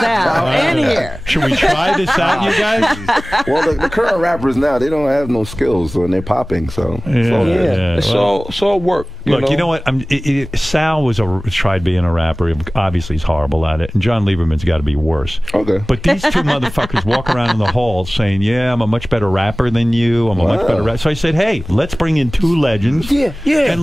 Sal in here. Should we try this out, you guys? well, the, the current rappers now they don't have no skills, so and they're popping. So it's all good. Yeah, It's well- all it's all work. You Look, know? you know what? I'm, it, it, Sal was a tried being a rapper. Obviously, he's horrible at it, and John Lieberman's got to be worse. Okay. But these two motherfuckers walk around in the hall saying, "Yeah, I'm a much better rapper than you. I'm a much better." rapper. So I said, "Hey, let's bring in two legends, Yeah, yeah. and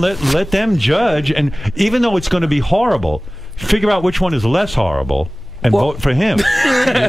let let them judge. And even though it's going to be horrible, figure out which one is less horrible." And Well- vote for him. you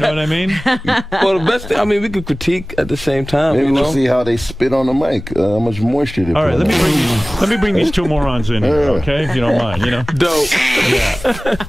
know what I mean? well, the best thing, I mean, we could critique at the same time. Maybe you know? we'll see how they spit on the mic. Uh, how much moisture they All right, put let me bring these, let me bring these two morons in here, okay? If you don't mind, you know. Dope. Yeah.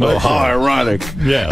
Oh, how ironic. Yeah.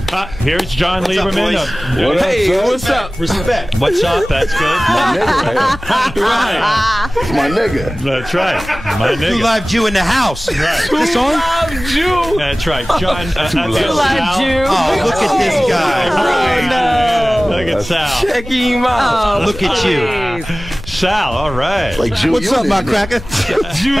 Let's Ah, here's John Lieberman. Uh, What Hey, son? what's up? Respect. What's up? That's good. My nigga, right. right? My nigga. That's right. My Two nigga. live Jew in the house. Right. This on? Live Jew. That's right. John. Uh, uh, live. Live Jew. Oh, look at this guy. Right. no. Look at Sal. Check him out. Look at you. Sal. All right. Like Jew What's up, Unit. my cracker? Jew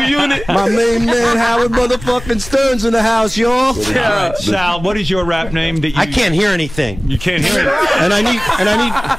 unit. My main man, Howard motherfucking Stern's in the house, y'all. Yeah. Sal, what is your rap name that you I can't hear anything. you can't hear it? And I need, and I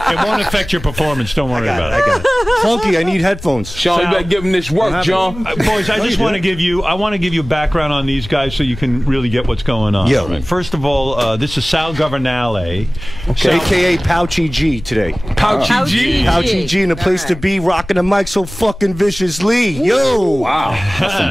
need... It won't affect your performance. Don't worry about it. need, Funky, I need headphones. Sean, you better give him this work, John. Uh, boys, I just want to give you I want to give you background on these guys so you can really get what's going on. Yeah. All right. First of all, uh, this is Sal Governale. Sal- AKA Pouchy G today. Pouchy G. Pouchy G in the place to be, rocking the mic so fucking viciously. Yo! Wow.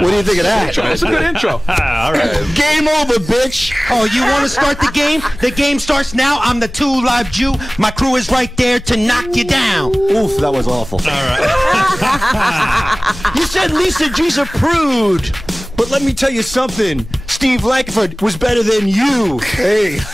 What do you think of that? That's a good intro. All right. Game over, bitch! Oh, you want to start the game? The game starts now. I'm the two live Jew. My crew is right there to knock you down. Oof, that was awful. All right. you said Lisa G's a prude. But let me tell you something. Steve Langford was better than you. Hey.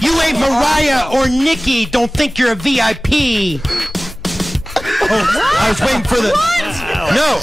You ain't Mariah or Nikki. Don't think you're a VIP. Oh, I was waiting for the. No.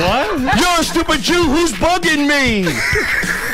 What? You're a stupid Jew who's bugging me.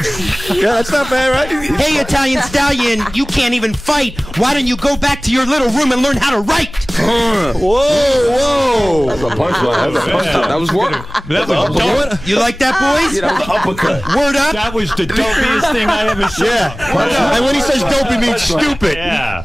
yeah, that's not bad, right? Hey, Italian stallion, you can't even fight. Why don't you go back to your little room and learn how to write? Whoa, whoa. That's a punchline. That's a punchline. That was work. That was dope. You like that, boys? That was an uppercut. Word up. That was the dopiest thing I ever saw. Yeah. And when he says dope, he means stupid. Yeah.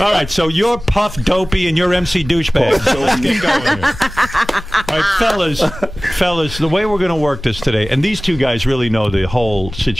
All right, so you're Puff Dopey and you're MC Douchebag. So let's get going here. All right, fellas, fellas, the way we're going to work this today, and these two guys really know the whole situation,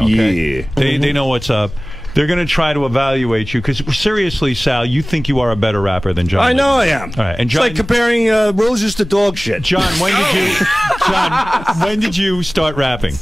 okay? Yeah. They, they know what's up. They're going to try to evaluate you because seriously, Sal, you think you are a better rapper than John. I know I am. All right, and John, It's like comparing uh, roses to dog shit. John, when did you, John, when did you start rapping?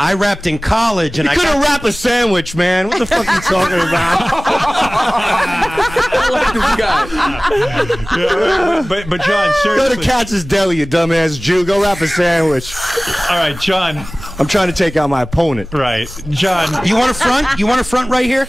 I rapped in college and You I couldn't got wrap a sandwich, man. What the fuck are you talking about? I like this guy. Yeah, but but John, Go to. Katz's Deli, you dumbass Jew. Go wrap a sandwich. All right, John. I'm trying to take out my opponent. Right, John. You want a front? You want a front right here?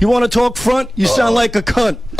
You want to talk front? You sound like a cunt.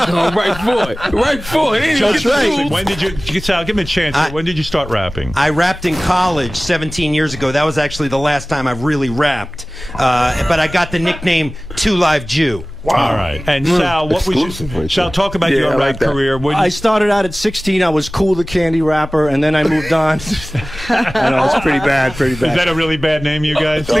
Going right for it. Right for it. Ain't That's right. When did you, Sal? Give me a chance. I- when did you start rapping? I rapped in college 17 years ago. That was actually the last time I really rapped. Uh, but I got the nickname Two Live Jew. All right. And mm. Sal, what was Exclusive your, Sal? Talk about Yeah, your rap like career. When, I started out at 16. I was cool the candy rapper, and then I moved on. I know it's pretty bad, pretty bad. is that a really bad name, you guys? The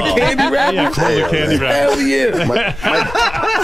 candy rapper? Yeah, call the candy rapper. Hell yeah. My,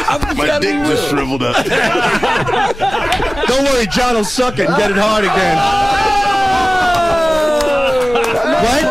I'm my telling dick you. just shriveled up. Don't worry, John will suck it and get it hard again. What?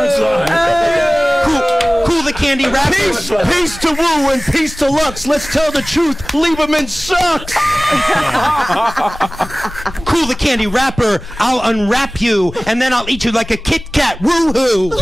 Cool, cool the candy rapper. Peace, peace to Whoo and peace to Lux. Let's tell the truth. Lieberman sucks. Cool the candy wrapper. I'll unwrap you and then I'll eat you like a Kit Kat. Woohoo!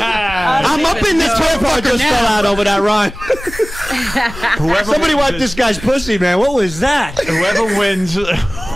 I'm up in this I motherfucker just fell out over that rhyme. Whoever Somebody wins wipe this guy's pussy, man. What was that? Whoever wins,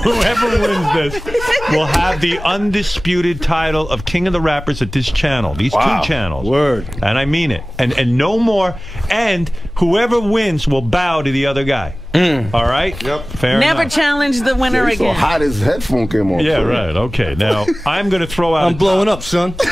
whoever wins this will have the undisputed title of King of the Rappers at this channel. These Wow. two channels. Word. And I mean it. And and no more. And whoever wins will bow to the other guy. Mm. All right. Yep. Fair Never enough. challenge the winner He's so again. hot his headphone came on. Yeah. Right. Okay. Now I'm going to throw out. I'm blowing up, son.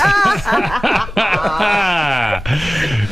Ah.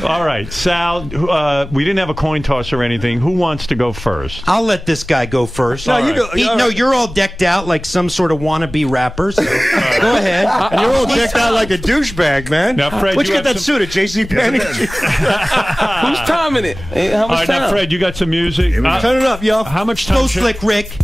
All right, Sal. Uh, we didn't have a coin toss or anything. Who wants to go first? I'll let this guy go first. No, you go- He- all no, right. you're all decked out like some sort of wannabe rapper. So go ahead. And you're all decked out like a douchebag, man. Now, Fred, Where'd you you get that some- suit at JC Penney? Who's timing it? Hey, How All much right, now, time? Fred, you got some music. Uh, Turn it up, yo. how much time? Go should- slick, Rick.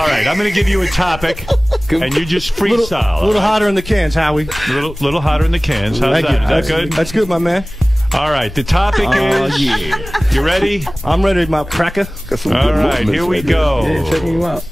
All right, I'm going to give you a topic, and you just little, freestyle. little hotter in the cans, Howie. A little, little hotter in the cans. How's Thank that? you. Is that That's good? That's good, my man. All right, the topic uh, is. Yeah. You ready? I'm ready, my cracker. Got some All good right, movements here we right go. Yeah, checking you out.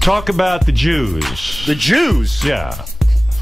Talk about the Jews. The Jews. Yeah.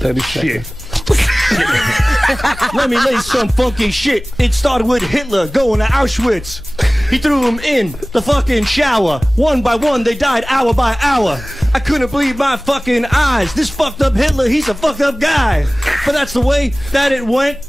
30 seconds. Let me lay some funky shit. It started with Hitler going to Auschwitz. He threw them in the fucking shower. One by one, they died hour by hour. I couldn't believe my fucking eyes. This fucked up Hitler, he's a fucked up guy. But that's the way that it went.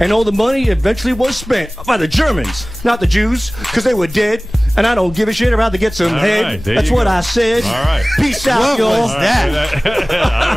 And all the money eventually was spent by the Germans, not the Jews, because they were dead. And I don't give a shit. I'd rather get some All head. right, That's what go. I said. All right. Peace out, What y'all. was that?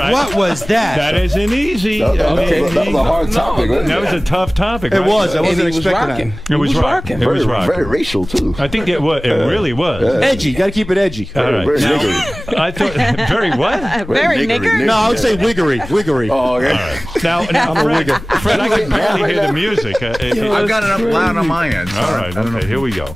All right. What was that? That isn't easy. That, that- I that was, a- that was a hard topic. wasn't that was a tough topic. It right? was. I wasn't was expecting rocking. that. It was He rocking. It was very, very racial too. I think it was. It really was. Edgy. Got to keep it edgy. All right. very Now, niggery. I thought very what? Very niggery, nigger. No, I would say wiggery. Wiggery. Oh, okay. Now, now Fred, Fred, I can barely hear the music. Uh, if you- I've got it up loud on my end. all right. I don't know. Okay. Here we go.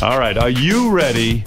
All right. Are you ready?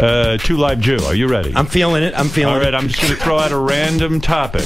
Uh, Two Live Jew. Are you ready? I'm feeling it. I'm feeling it. all right. it. I'm just going to throw out a random topic.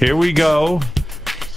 Here we go.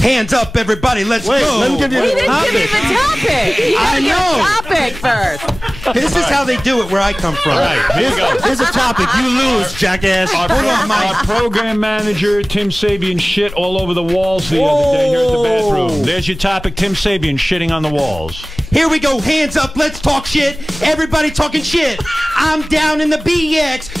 Hands up, everybody. Let's Wait, go. let me give you He the didn't give me topic. the topic. He I gotta give know. Topic first. This is how they do it where I come from. All right. Here we go. Here's a topic. You lose, jackass. Our, pro- our program manager, Tim Sabean, shit all over the walls the other day here at the bathroom. There's your topic, Tim Sabean shitting on the walls. Here we go. Hands up. Let's talk shit. Everybody talking shit. I'm down in the BX.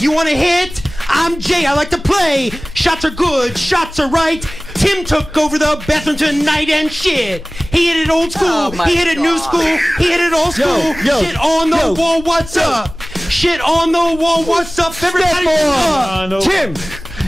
You want to hit? I'm Jay. I like to play. Shots are good. Shots are right. Tim took over the bathroom tonight and shit. He hit it old school. Oh, he hit it new school. He hit it old school. yo, shit on the yo. wall. What's up? Shit on the wall. What's up? Everybody. Uh, no- Tim,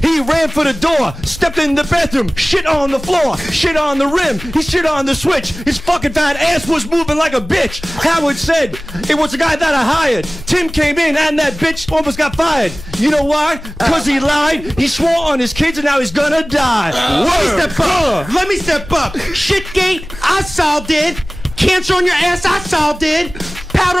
he ran for the door, stepped in the bathroom, shit on the floor, shit on the rim, he shit on the switch. His fucking fat ass was moving like a bitch. Howard said it was the guy that I hired. Tim came in and that bitch almost got fired. You know why? Because he lied, he swore on his kids, and now he's gonna die. Uh, let me step up. Let me step up. Shitgate, I solved it. Cancer on your ass, I solved it. Powder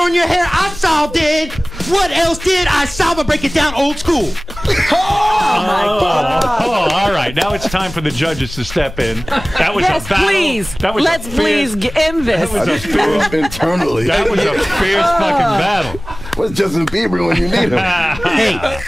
on your hair, I solved it. What else did I solve? I break it down old school. Oh, my oh, God. Oh, all right. Now it's time for the judges to step in. That was Yes, a battle. please. That was Let's a please g- end this. I just threw up internally. That was a fierce fucking battle. What's Justin Bieber when you need him? Hey,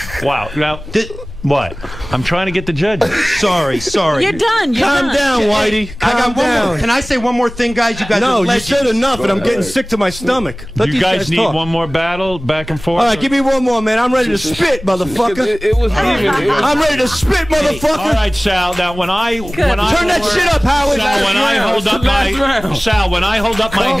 Wow. Now, th- what? I'm trying to get the judges. sorry, sorry. You're done. You're Calm done. down, Whitey. I Calm got one more. Can I say one more thing, guys? You guys No, are you legends. said enough, and I'm getting sick to my stomach. Let you these guys need talk. one more battle back and forth? All right, give me one more, man. I'm ready to spit, motherfucker. It, it was even. It was, I'm ready to spit, motherfucker. All right, Sal. Now, when I when I Turn that shit up, Howard. Sal, when I hold up my. Sal, when I hold up my Calm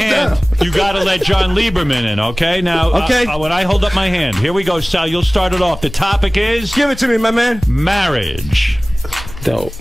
hand, you got to let John Lieberman in, okay? Now, uh, Okay. uh, when I hold up my hand, here we go, Sal. You'll start it off. The topic is Give it to me, my man. marriage. dope.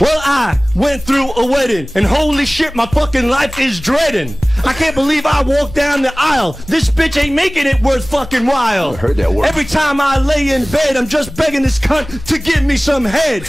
Well, I went through a wedding, and holy shit, my fucking life is dreading. I can't believe I walked down the aisle. This bitch ain't making it worth fucking while. I heard that word. Every time I lay in bed, I'm just begging this cunt to give me some head.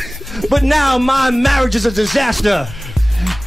But now my marriage is a disaster.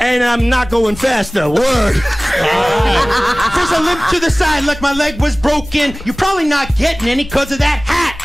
And I'm not going faster. Word. There's a limp to the side like my leg was broken. You're probably not getting any because of that hat.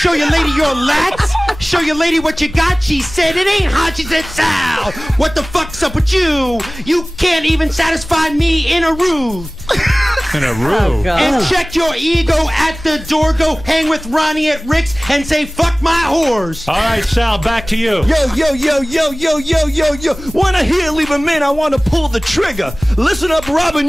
Show your lady your lats. Show your lady what you got. She said it ain't hot. She said, Sal, what the fuck's up with you? You can't even satisfy me in a ruse. In a oh, room. And check your ego at the door. Go hang with Ronnie at Rick's and say, fuck my whores. All right, Sal, back to you. Yo, yo, yo, yo, yo, yo, yo, yo. When I hear Lieberman, I want to pull the trigger. Listen up, Robin,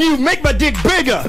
you make my dick bigger.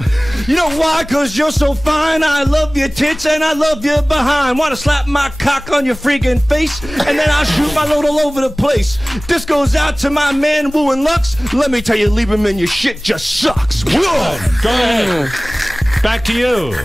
You know why? Cause you're so fine. I love your tits and I love your behind. Want to slap my cock on your freaking face and then I'll shoot my load all over the place. This goes out to my man, Whoo and Lux. Let me tell you, Lieberman, your shit just sucks. Whoa. Go ahead. Back to you.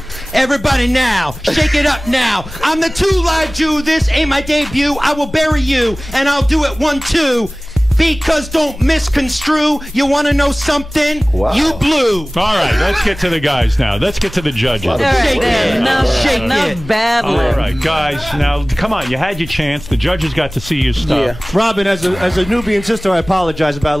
Everybody now, shake it up now. I'm the two live Jew. This ain't my debut. I will bury you, and I'll do it one, two. Because don't misconstrue. You want to know something? Wow. You blew. All right, let's get to the guys now. Let's get to the judges. All right, Shake there. it. Enough, Shake enough it. battling. All right, guys. Now, come on. You had your chance. The judges got to see your stuff. Yeah. Robin, as a, as a Nubian sister, I apologize about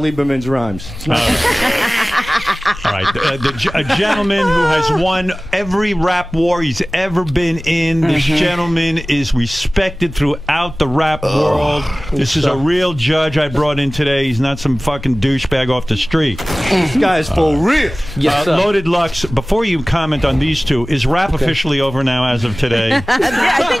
Lieberman's rhymes. Um, It's not- All right, uh, the, a gentleman who has won every rap war he's ever been in. This gentleman is respected throughout the rap world. This is a real judge I brought in today. He's not some fucking douchebag off the street. this guy is for real. Uh, Loaded Lux, before you comment on these two, is rap officially over now as of today? yeah, I think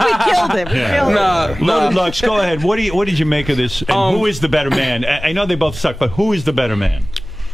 we killed it. We Yeah. killed it. Nah, Loaded nah. Lux, go ahead. What do you, what did you make of this? And Um, who is the better man? I, I know they both suck, but who is the better man?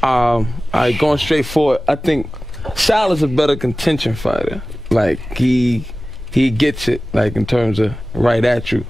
Um, right, going straight forward. I think Sal is a better contention fighter. Like he he gets it. Like in terms of right at you.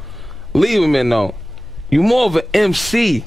Lieberman though, you more of an MC.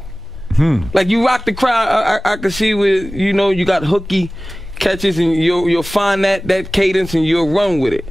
Like you rock the crowd. I, I, I can see with you know you got hooky catches and you'll you'll find that that cadence and you'll run with it.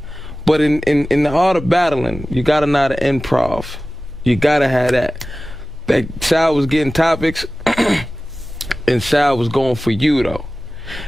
But in in, in the art of battling, you gotta know the improv. You gotta have that. That Sal was getting topics. and Sal was going for you though.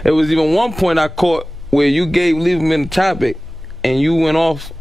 It was even one point I caught where you gave Lieberman a topic and you went off,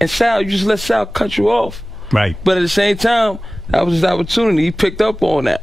and Sal, you just let Sal cut you off. Right. But at the same time, that was his opportunity. He picked up on that.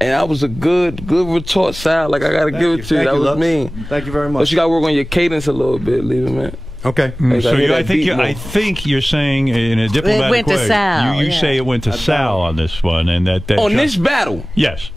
And that was a good, good retort, Sal. Like, I got to give it to you. Thank That was Lux. mean. Thank you very much. But you got to work on your cadence a little bit, Lieberman. Okay. Mm, like, So I you, I think you, I think you're saying in a diplomatic went to way. Sal, you you yeah. say it went to Sal on this one, and that, that On ju- this battle, yes,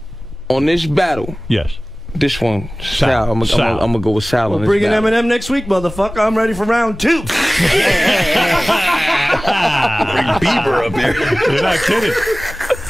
on this battle, yes. this one, Sal. Sal. I'm going to go with Sal on this Bring in battle. Eminem next week, motherfucker. I'm ready for round two. Bring Bieber up here. You're not kidding.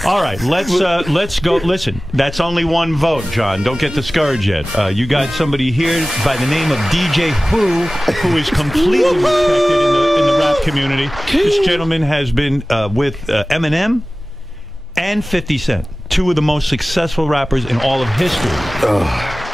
All right, let's uh, let's go. Listen, that's only one vote, John. Don't get discouraged yet. Uh, you got somebody here by the name of DJ Who, who is completely respected in the in the rap community. This gentleman has been uh, with uh, Eminem and 50 Cent, two of the most successful rappers in all of history.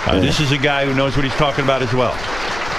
Uh, this is a guy who knows what he's talking about as well.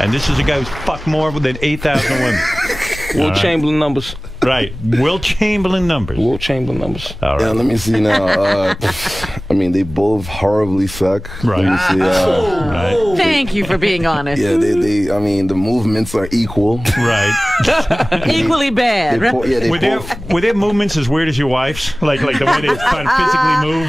And this is a guy who's fucked more than 8,000 women. Wilt Chamberlain numbers. Right. Wilt Chamberlain numbers. Wilt Chamberlain numbers. All Yeah, let me see now. Uh, I mean, they both horribly suck. Right. Let me see. Uh, Right. Thank you for being honest. yeah, they, they. I mean, the movements are equal. Right. Equally They bad. right? bo- yeah, they Were their, both. were their movements as weird as your wife's? Like like the way they kind of physically move?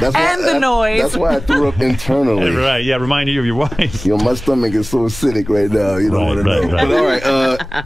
That's why, And the that- noise. That's why I threw up internally. Right, yeah, remind you of your wife. Yo, my stomach is so acidic right now. You don't Right, want to right, know. right. But all right, uh,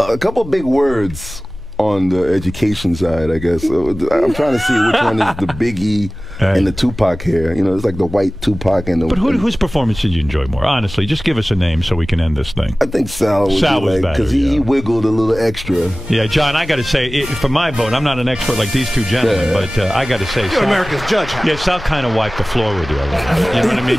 a couple big words on the education side, I guess. So I'm trying to see which one is the Biggie Right. and the Tupac here. You know, it's like the white Tupac and the. But who, whose performance did you enjoy more? Honestly, just give us a name so we can end this thing. I think Sal would Sal was like better, because he, he yeah. wiggled a little extra. Yeah, John, I got to say, it, for my vote, I'm not an expert like these two gentlemen, Yeah. but uh, I got to say, You're Sal, America's judge. Hal. yeah, Sal kind of wiped the floor with you a little bit. You know what I mean?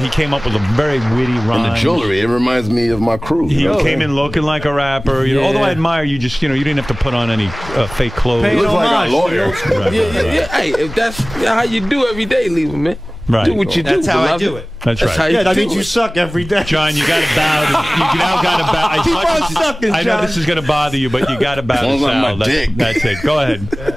He came up with a very witty rhyme. And the jewelry, it reminds me of my crew. He you know? came in looking like a rapper. You know, Yeah. although I admire you, just you know, you didn't have to put on any uh, fake clothes. Paying Looks like a lawyer. old school. Right, Yeah, right, yeah, yeah. Hey, if that's how you do every day, leave him, man. Right. Do what you do. That's how I do it. That's That's how right. you Yeah, that do means you it. suck every day. John, you got to bow. To, you now got to bow. As Keep on as- sucking, I know John. this is going to bother you, but you got to bow As to long Sal. not That's, dick. that's it. Go ahead.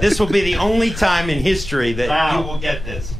This will be the only time in history that you will get this.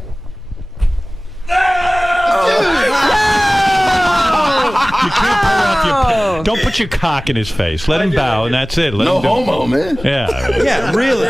You can't pull off your. Oh. Don't put your cock in his face. Let him bow, and that's it. Let No him do- homo, man. Yeah. Yeah, really.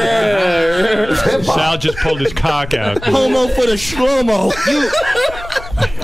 Sal just pulled his cock out. Homo for the shlomo. You.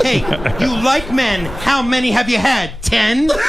Hey, you like men. How many have you had? Ten?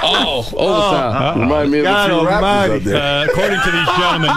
Oh, overtime. Remind me of God a few rappers out there. Uh, according to these gentlemen,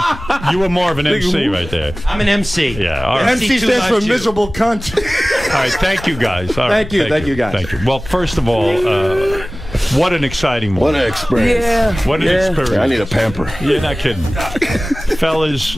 you were more of an MC right there. I'm an MC. Yeah. All right. MC MC stands for you. miserable cunt. All right. Thank you, guys. All right, Thank you, thank you, guys. Thank you. Well, first of all, uh, what an exciting What an experience. Yeah. What an yeah. experience. I need a pamper. You're not kidding. Fellas,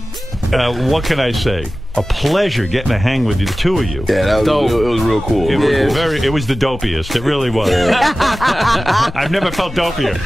uh, what can I say? A pleasure getting to hang with you, the two of you. Yeah, that was, Dope. it was real cool. It Real was very. It was the dopiest. It really was. I've never felt dopier.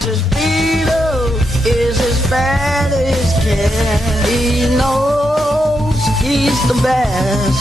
His Vito is as bad as can. He knows he's the best.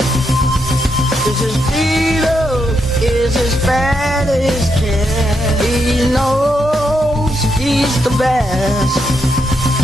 This is Vito is as bad as can. He knows he's the best.